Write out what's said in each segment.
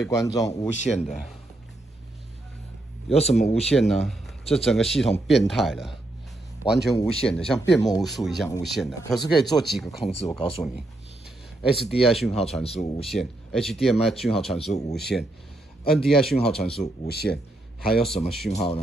位观众，无线的有什么无线呢？这整个系统变态了，完全无线的，像变魔术一样无线的。可是可以做几个控制，我告诉你：SDI 讯号传输无线，HDMI 讯号传输无线，NDI 讯号传输无线，还有什么讯号呢？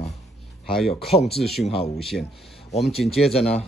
还有控制讯号无线。我们紧接着呢，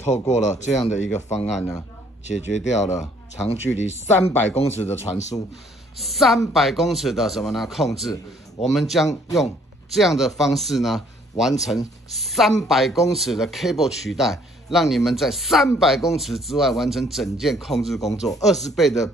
透过了这样的一个方案呢，解决掉了长距离三百公尺的传输。三百公尺的什么呢？控制，我们将用这样的方式呢，完成三百公尺的 cable 取代，让你们在三百公尺之外完成整件控制工作。二十倍的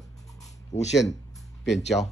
无线变焦，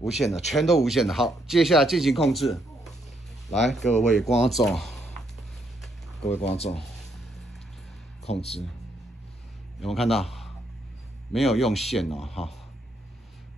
无线的，全都无线的。好，接下来进行控制。来，各位观众，各位观众，控制，有没有看到？没有用线哦，哈。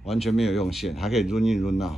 完全没有用线，还可以 run in run out，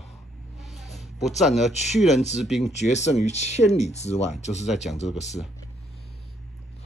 不战而屈人之兵，决胜于千里之外，就是在讲这个事。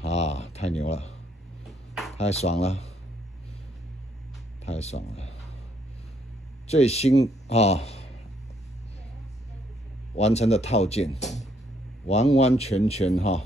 啊，太牛了，太爽了，太爽了！最新啊，完成的套件，完完全全哈，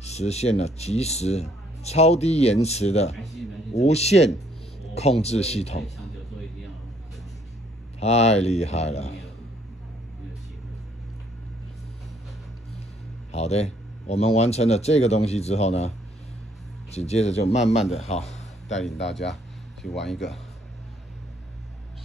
实现了即时、超低延迟的无线控制系统。太厉害了！好的，我们完成了这个东西之后呢，紧接着就慢慢的哈，带领大家去玩一个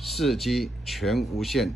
四 G 全无线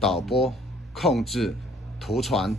导播控制图传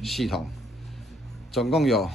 系统，总共有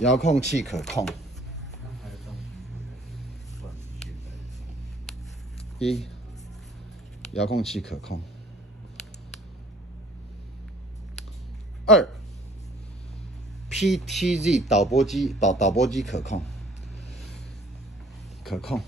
遥控器可控。一，遥控器可控。二，PTZ 导播机导导播机可控，可控，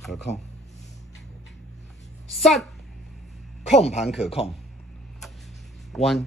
可控。三，控盘可控。One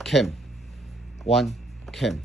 cam，One cam，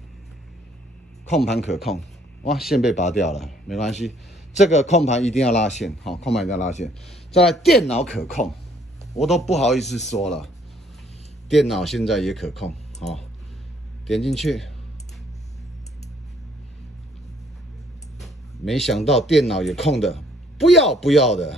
控盘可控。哇，线被拔掉了，没关系，这个控盘一定要拉线，好，控盘一定要拉线。再来，电脑可控，我都不好意思说了，电脑现在也可控，好，点进去，没想到电脑也控的，不要不要的，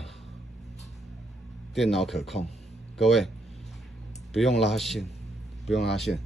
电脑可控，各位不用拉线，不用拉线。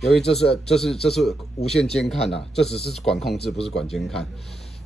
由于这是这是这是无线监看呐，这只是管控制，不是管监看。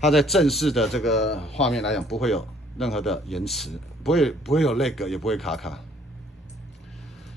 它在正式的这个画面来讲，不会有任何的延迟，不会不会有那个，也不会卡卡。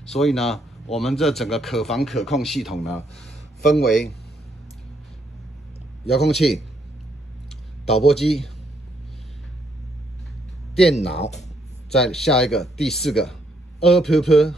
所以呢，我们这整个可防可控系统呢，分为遥控器、导播机、电脑，再下一个第四个，a p p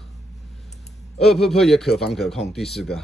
二瀑布也可防可控，第四个，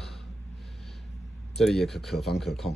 这里也可可防可控。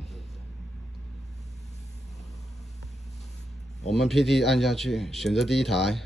我们 PT 按下去，选择第一台。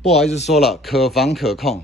不好意思说了，可防可控，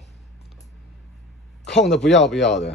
控的不要不要的。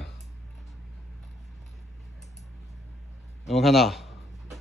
有没有看到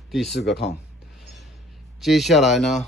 第四个控？接下来呢，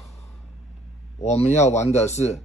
我们要玩的是。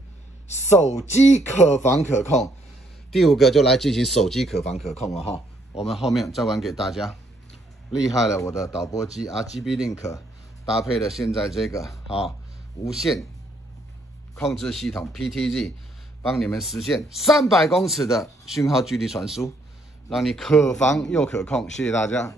手机可防可控，第五个就来进行手机可防可控了哈。我们后面再玩给大家，厉害了！我的导播机 RGB Link 搭配了现在这个啊无线控制系统 PTZ，帮你们实现三百公尺的讯号距离传输，让你可防又可控。谢谢大家。